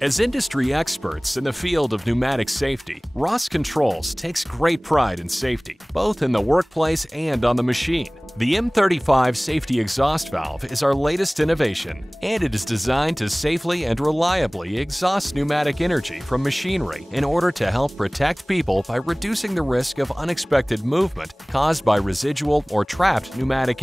As industry experts in the field of pneumatic safety, Ross Controls takes great pride in safety, both in the workplace and on the machine. The M35 safety exhaust valve is our latest innovation, and it is designed to safely and reliably exhaust pneumatic energy from machinery in order to help protect people by reducing the risk of unexpected movement caused by residual or trapped pneumatic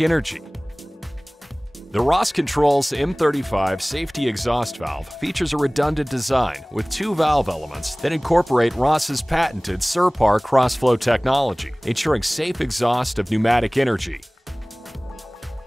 energy. The Ross Controls M35 safety exhaust valve features a redundant design with two valve elements that incorporate Ross's patented Serpar crossflow technology, ensuring safe exhaust of pneumatic energy.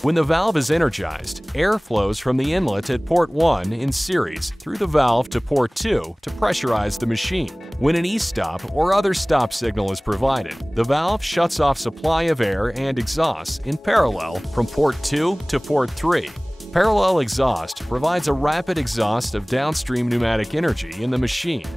When the valve is energized, air flows from the inlet at port 1 in series through the valve to port 2 to pressurize the machine. When an e-stop or other stop signal is provided, the valve shuts off supply of air and exhaust in parallel from port 2 to port 3. Parallel exhaust provides a rapid exhaust of downstream pneumatic energy in the machine.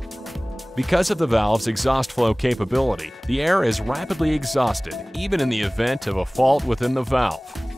Because of the valve's exhaust flow capability, the air is rapidly exhausted even in the event of a fault within the valve.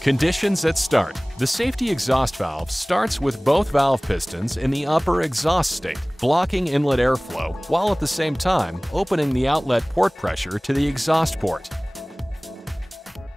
Conditions at start. The safety exhaust valve starts with both valve pistons in the upper exhaust state, blocking inlet airflow while at the same time opening the outlet port pressure to the exhaust port.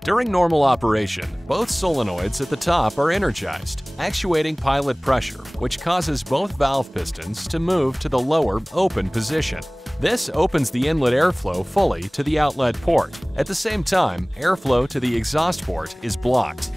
During normal operation, both solenoids at the top are energized, actuating pilot pressure, which causes both valve pistons to move to the lower open position. This opens the inlet airflow fully to the outlet port. At the same time, airflow to the exhaust port is blocked.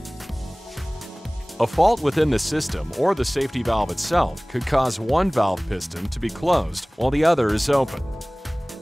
A fault within the system or the safety valve itself could cause one valve piston to be closed while the other is open.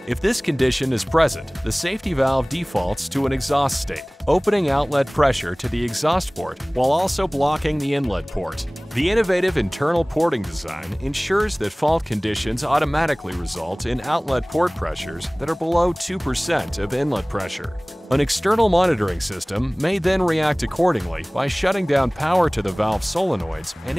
If this condition is present, the safety valve defaults to an exhaust state, opening outlet pressure to the exhaust port while also blocking the inlet port. The innovative internal porting design ensures that fault conditions automatically result in outlet port pressures that are below 2% of inlet pressure. An external monitoring system may then react accordingly by shutting down power to the valve solenoids and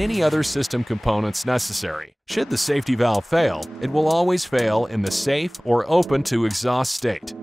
any other system components necessary. Should the safety valve fail, it will always fail in the safe or open to exhaust state.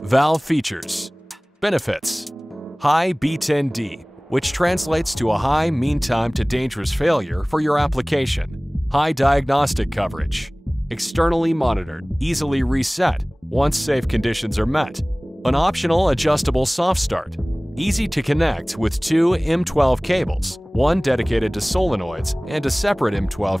Valve features Benefits High B10D which translates to a high mean time to dangerous failure for your application. High diagnostic coverage. Externally monitored, easily reset once safe conditions are met. An optional adjustable soft start. Easy to connect with two M12 cables, one dedicated to solenoids and a separate M12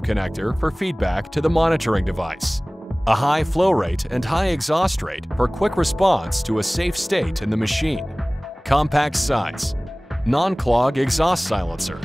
connector for feedback to the monitoring device. A high flow rate and high exhaust rate for quick response to a safe state in the machine. Compact size, non-clog exhaust silencer.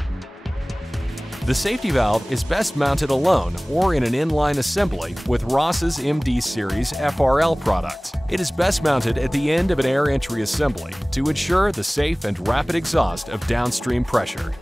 The safety valve is best mounted alone or in an inline assembly with Ross's MD Series FRL product. It is best mounted at the end of an air entry assembly to ensure the safe and rapid exhaust of downstream pressure.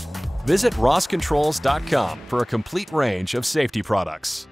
Visit rosscontrols.com for a complete range of safety products.